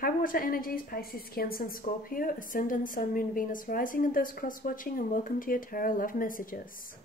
Hi water energies, Pisces, Cancer, and Scorpio, Ascendant, Sun, Moon, Venus, Rising, and those cross-watching, and welcome to your Tarot Love Messages.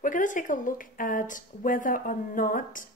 We're going to take a look at whether or not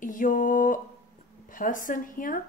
your person here,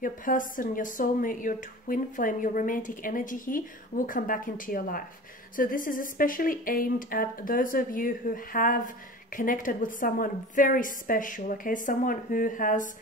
your person, your soulmate, your twin flame, your romantic energy here will come back into your life. So this is especially aimed at those of you who have connected with someone very special, okay? Someone who has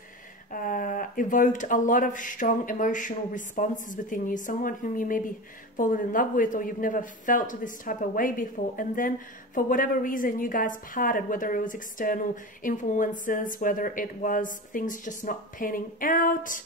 uh, evoked a lot of strong emotional responses within you, someone whom you may maybe fallen in love with or you've never felt this type of way before, and then for whatever reason you guys parted, whether it was external influences, whether it was things just not panning out,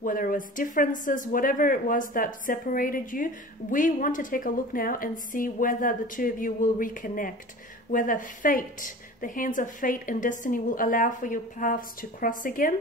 whether it was differences, whatever it was that separated you, we want to take a look now and see whether the two of you will reconnect, whether fate, the hands of fate and destiny will allow for your paths to cross again,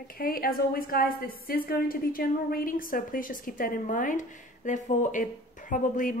Okay, as always guys, this is going to be general reading, so please just keep that in mind. Therefore, it probably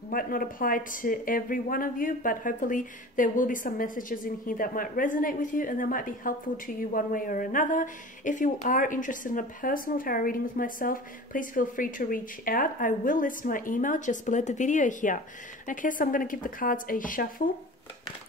might not apply to every one of you, but hopefully there will be some messages in here that might resonate with you and that might be helpful to you one way or another. If you are interested in a personal tarot reading with myself, please feel free to reach out. I will list my email just below the video here. Okay, so I'm going to give the cards a shuffle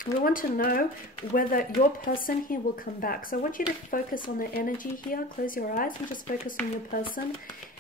we want to know whether your person here will come back. So I want you to focus on the energy here. Close your eyes and just focus on your person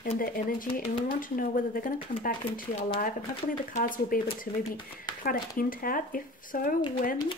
and their energy. And we want to know whether they're going to come back into your life. And hopefully the cards will be able to maybe try to hint at, if so, when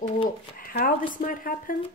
or how this might happen.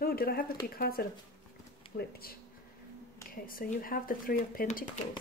Oh, did I have a few cards that have flipped? Okay, so you have the Three of Pentacles.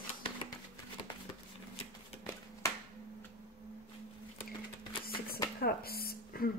Cups, the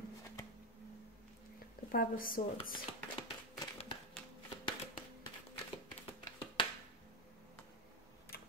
Five of Swords,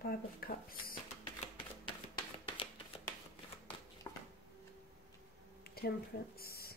Five of Cups, Temperance,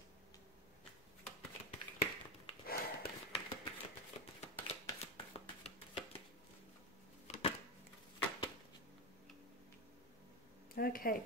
Okay.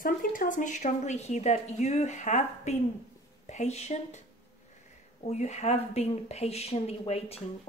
Something tells me strongly here that you have been patient or you have been patiently waiting.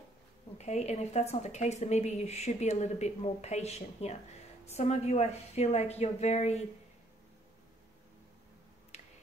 Okay, and if that's not the case, then maybe you should be a little bit more patient here. Some of you, I feel like you're very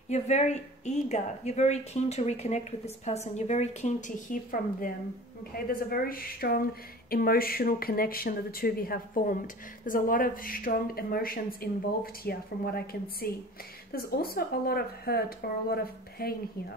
you're very eager, you're very keen to reconnect with this person, you're very keen to hear from them. Okay, there's a very strong emotional connection that the two of you have formed. There's a lot of strong emotions involved here from what I can see. There's also a lot of hurt or a lot of pain here.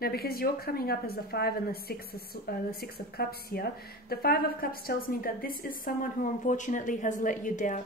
Now, because you're coming up as the five and the six, uh, the six of cups here, the five of cups tells me that this is someone who unfortunately has let you down.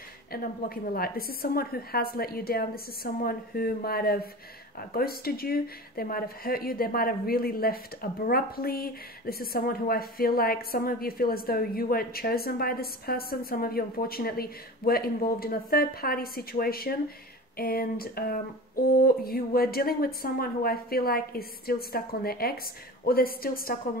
And I'm blocking the light. This is someone who has let you down. This is someone who might have uh, ghosted you, they might have hurt you, they might have really left abruptly. This is someone who I feel like some of you feel as though you weren't chosen by this person. Some of you, unfortunately, were involved in a third party situation and um, or you were dealing with someone who I feel like is still stuck on their ex or they're still stuck on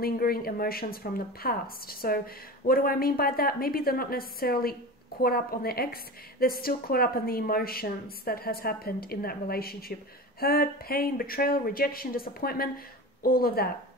lingering emotions from the past. So what do I mean by that? Maybe they're not necessarily caught up on their ex, they're still caught up on the emotions that has happened in that relationship hurt, pain, betrayal, rejection, disappointment, all of that.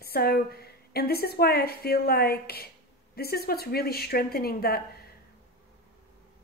So, and this is why I feel like this is what's really strengthening that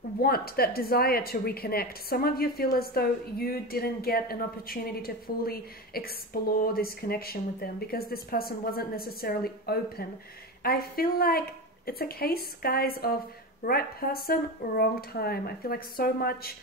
want, that desire to reconnect. Some of you feel as though you didn't get an opportunity to fully explore this connection with them because this person wasn't necessarily open. I feel like it's a case, guys, of right person, wrong time. I feel like so much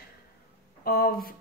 of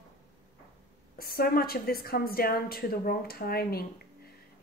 so much of this comes down to the wrong timing.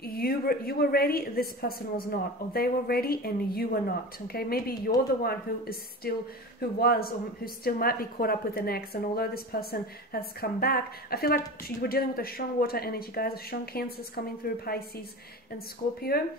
You were, you were ready, this person was not, or they were ready and you were not. Okay, maybe you're the one who is still, who was, or who still might be caught up with an ex. And although this person has come back, I feel like you were dealing with a strong water energy, guys. A strong Cancers coming through Pisces and Scorpio,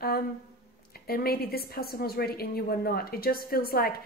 um, and maybe this person was ready and you were not. It just feels like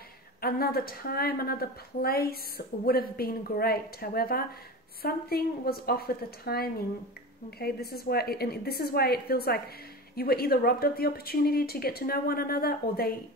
another time, another place would have been great. However, something was off with the timing. Okay, this is why, it, and this is why it feels like you were either robbed of the opportunity to get to know one another, or they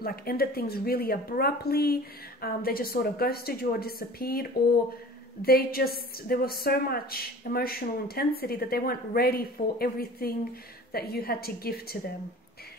like ended things really abruptly. Um, they just sort of ghosted you or disappeared, or they just there was so much emotional intensity that they weren't ready for everything that you had to give to them.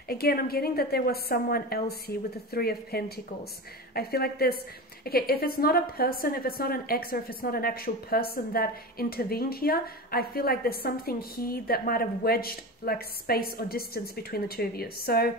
Again, I'm getting that there was someone else here with the Three of Pentacles. I feel like this, okay, if it's not a person, if it's not an ex, or if it's not an actual person that intervened here, I feel like there's something here that might have wedged like space or distance between the two of you. So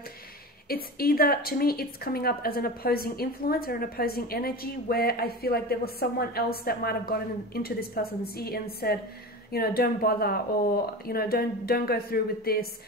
it's either, to me, it's coming up as an opposing influence or an opposing energy where I feel like there was someone else that might have gotten into this person's ear and said, you know, don't bother or, you know, don't, don't go through with this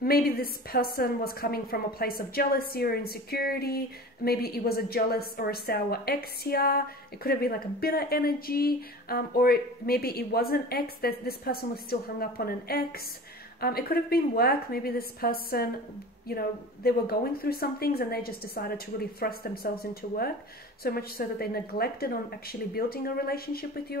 maybe this person was coming from a place of jealousy or insecurity. Maybe it was a jealous or a sour ex here. It could have been like a bitter energy, um, or it, maybe it was an ex that this person was still hung up on an ex. Um, it could have been work. Maybe this person, you know, they were going through some things and they just decided to really thrust themselves into work, so much so that they neglected on actually building a relationship with you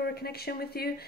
or a connection with you.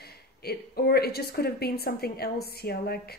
It, or it just could have been something else here, like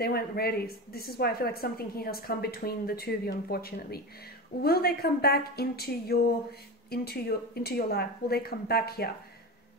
they weren't ready. This is why I feel like something here has come between the two of you, unfortunately. Will they come back into your into your into your life? Will they come back here?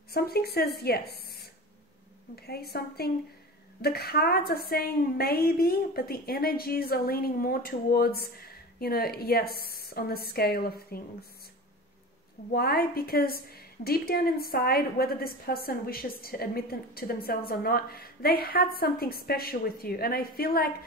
Something says yes. Okay, something the cards are saying maybe, but the energies are leaning more towards, you know, yes on the scale of things. Why? Because deep down inside, whether this person wishes to admit them to themselves or not, they had something special with you. And I feel like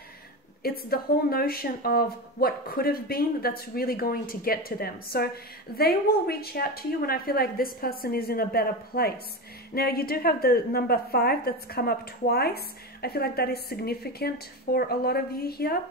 it's the whole notion of what could have been that's really going to get to them. So they will reach out to you when I feel like this person is in a better place. Now you do have the number five that's come up twice. I feel like that is significant for a lot of you here.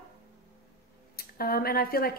Um, and I feel like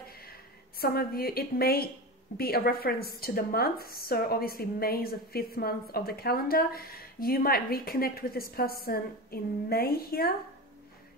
some of you, it may be a reference to the month. So obviously May is the fifth month of the calendar. You might reconnect with this person in May here,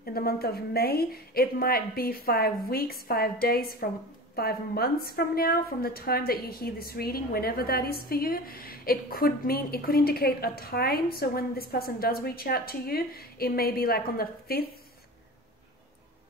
in the month of May. It might be five weeks, five days from five months from now, from the time that you hear this reading, whenever that is for you. It could mean, it could indicate a time. So when this person does reach out to you, it may be like on the 5th,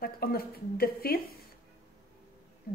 like on the, the 5th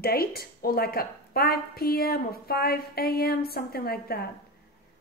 date or like a 5 p.m. or 5 a.m., something like that.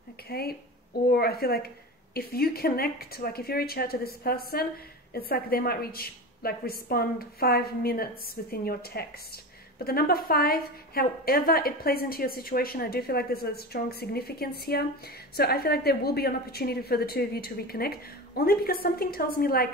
Okay? Or I feel like if you connect, like if you reach out to this person, it's like they might reach, like respond five minutes within your text. But the number five, however it plays into your situation, I do feel like there's a strong significance here. So I feel like there will be an opportunity for the two of you to reconnect, only because something tells me like,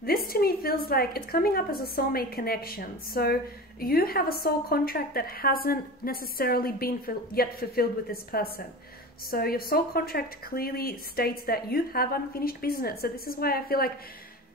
this to me feels like it's coming up as a soulmate connection. So you have a soul contract that hasn't necessarily been yet fulfilled with this person. So your soul contract clearly states that you have unfinished business. So this is why I feel like,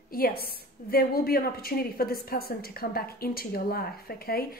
yes, there will be an opportunity for this person to come back into your life, okay?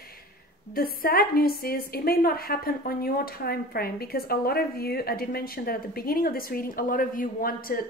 The sad news is it may not happen on your time frame because a lot of you, I did mention that at the beginning of this reading, a lot of you wanted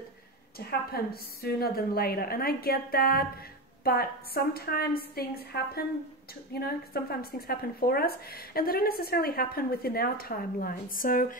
to happen sooner than later. And I get that, but sometimes things happen to, you know, sometimes things happen for us and they don't necessarily happen within our timeline. So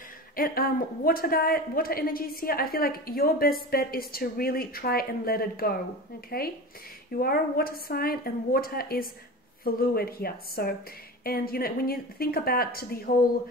um, water diet, water energies here, I feel like your best bet is to really try and let it go, okay? You are a water sign and water is fluid here. So, and you know, when you think about the whole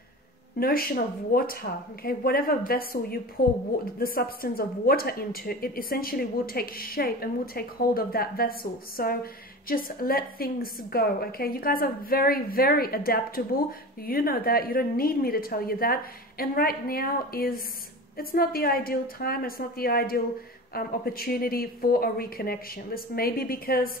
notion of water, okay, whatever vessel you pour the substance of water into, it essentially will take shape and will take hold of that vessel. So just let things go, okay? You guys are very, very adaptable. You know that. You don't need me to tell you that. And right now is, it's not the ideal time. It's not the ideal um, opportunity for a reconnection. This may be because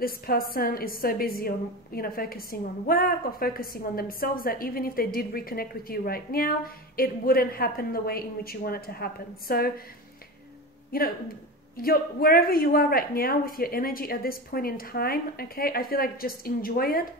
this person is so busy on, you know, focusing on work or focusing on themselves that even if they did reconnect with you right now, it wouldn't happen the way in which you want it to happen. So, you know, you're, wherever you are right now with your energy at this point in time, okay, I feel like just enjoy it.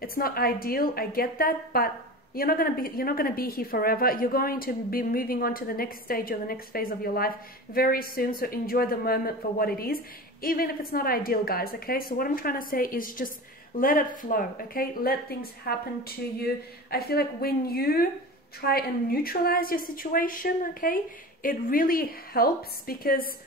It's not ideal, I get that, but you're not gonna be you're not gonna be here forever. You're going to be moving on to the next stage or the next phase of your life very soon. So enjoy the moment for what it is even if it's not ideal, guys, okay? So what I'm trying to say is just let it flow, okay? Let things happen to you. I feel like when you try and neutralize your situation, okay, it really helps because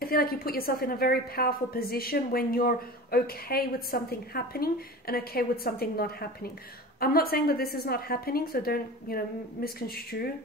I feel like you put yourself in a very powerful position when you're okay with something happening and okay with something not happening. I'm not saying that this is not happening, so don't, you know, misconstrue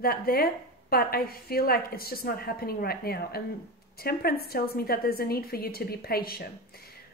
that there, but I feel like it's just not happening right now. And Temperance tells me that there's a need for you to be patient.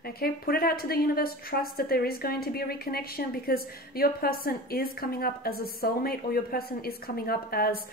Okay, put it out to the universe. Trust that there is going to be a reconnection because your person is coming up as a soulmate or your person is coming up as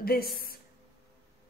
this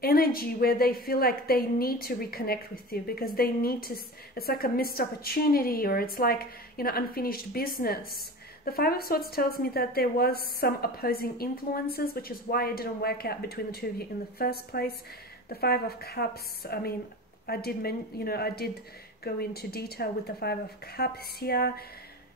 energy where they feel like they need to reconnect with you because they need to it's like a missed opportunity or it's like you know unfinished business the five of swords tells me that there was some opposing influences which is why it didn't work out between the two of you in the first place. The five of cups i mean i did men you know i did go into detail with the five of cups here.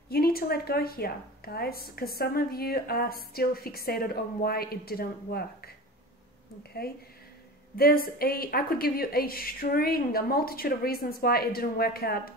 You need to let go here guys because some of you are still fixated on why it didn't work okay? There's a i could give you a string a multitude of reasons why it didn't work out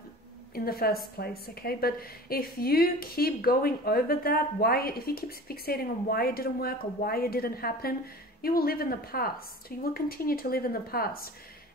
in the first place okay? But if you keep going over that why if you keep fixating on why it didn't work or why it didn't happen you will live in the past. You will continue to live in the past.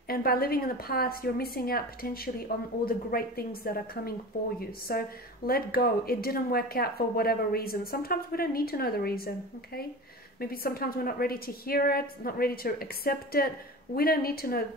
And by living in the past you're missing out potentially on all the great things that are coming for you. So let go. It didn't work out for whatever reason. Sometimes we don't need to know the reason okay? Maybe sometimes we're not ready to hear it not ready to accept it. We don't need to know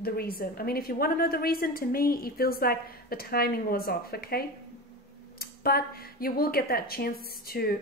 the reason. I mean if you want to know the reason to me it feels like the timing was off okay? But you will get that chance to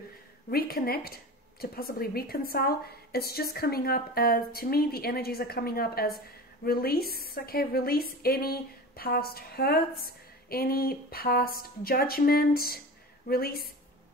reconnect to possibly reconcile. It's just coming up as to me the energies are coming up as release, okay? Release any past hurts, any past judgment, release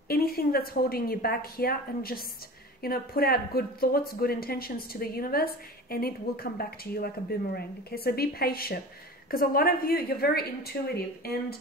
anything that's holding you back here and just, you know, put out good thoughts, good intentions to the universe and it will come back to you like a boomerang, okay? So be patient because a lot of you, you're very intuitive and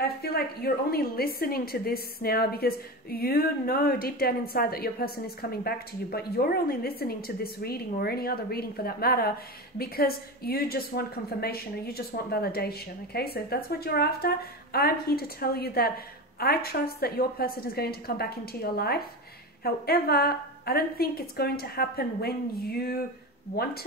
I feel like you're only listening to this now because you know deep down inside that your person is coming back to you, but you're only listening to this reading or any other reading for that matter because you just want confirmation or you just want validation. Okay, so if that's what you're after, I'm here to tell you that I trust that your person is going to come back into your life. However, I don't think it's going to happen when you want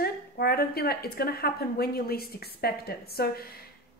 it, or I don't feel like it's going to happen when you least expect it. So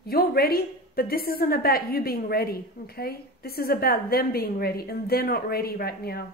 you're ready, but this isn't about you being ready, okay? This is about them being ready, and they're not ready right now.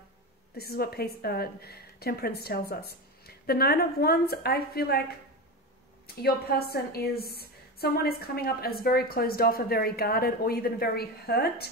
This is what Pace, uh, Temperance tells us. The Nine of Wands, I feel like your person is, someone is coming up as very closed off or very guarded or even very hurt.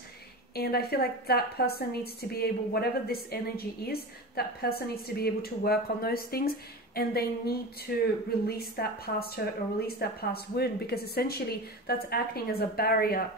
And I feel like that person needs to be able, whatever this energy is, that person needs to be able to work on those things and they need to release that past hurt or release that past wound because essentially that's acting as a barrier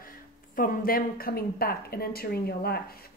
from them coming back and entering your life.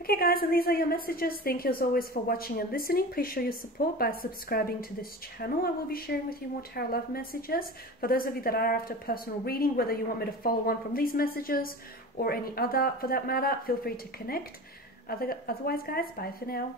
Okay guys, and these are your messages. Thank you as always for watching and listening. Please show your support by subscribing to this channel. I will be sharing with you more tarot love messages. For those of you that are after personal reading, whether you want me to follow on from these messages or any other for that matter, feel free to connect. Otherwise guys, bye for now.